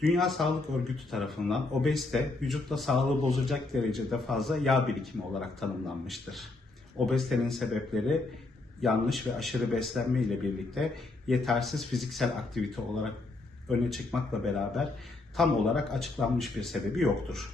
Dünya Sağlık Örgütü tarafından obezite vücutta sağlığı bozacak derecede fazla yağ birikimi olarak tanımlanmıştır. Obezitenin sebepleri yanlış ve aşırı beslenme ile birlikte yetersiz fiziksel aktivite olarak öne çıkmakla beraber tam olarak açıklanmış bir sebebi yoktur.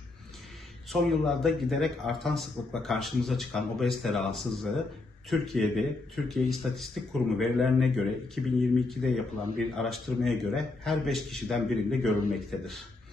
Son yıllarda giderek artan sıklıkla karşımıza çıkan obezite rahatsızlığı Türkiye'de Türkiye İstatistik Kurumu verilerine göre 2022'de yapılan bir araştırmaya göre her 5 kişiden birinde görülmektedir.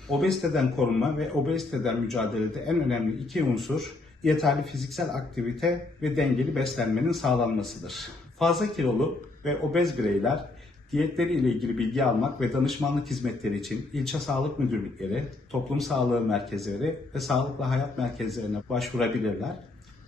Obeziteden korunma ve obeziteden mücadelede en önemli iki unsur yeterli fiziksel aktivite ve dengeli beslenmenin sağlanmasıdır. Fazla kilolu ve obez bireyler diyetleri ile ilgili bilgi almak ve danışmanlık hizmetleri için ilçe sağlık müdürlükleri, toplum sağlığı merkezleri ve sağlıklı hayat merkezlerine başvurabilirler.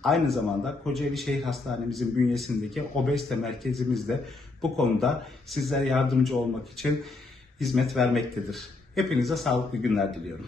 Aynı zamanda Kocaeli Şehir Hastanemizin bünyesindeki obezite merkezimizde bu konuda sizlere yardımcı olmak için hizmet vermektedir. Hepinize sağlıklı günler diliyorum.